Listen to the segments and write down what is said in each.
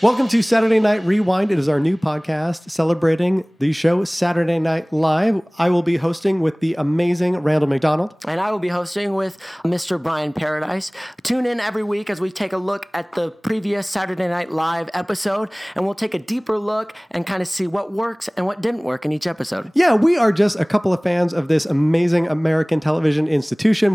Welcome to Saturday Night Rewind. It is our new podcast celebrating the show Saturday Night Live. I will be hosting with the amazing Randall McDonald. And I will be hosting with Mr. Brian Paradise. Tune in every week as we take a look at the previous Saturday Night Live episode, and we'll take a deeper look and kind of see what works and what didn't work in each episode. Yeah, we are just a couple of fans of this amazing American television institution.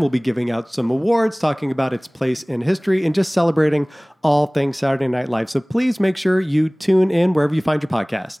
We'll be giving out some awards, talking about its place in history, and just celebrating all things Saturday Night Live. So please please make sure you tune in wherever you find your podcast.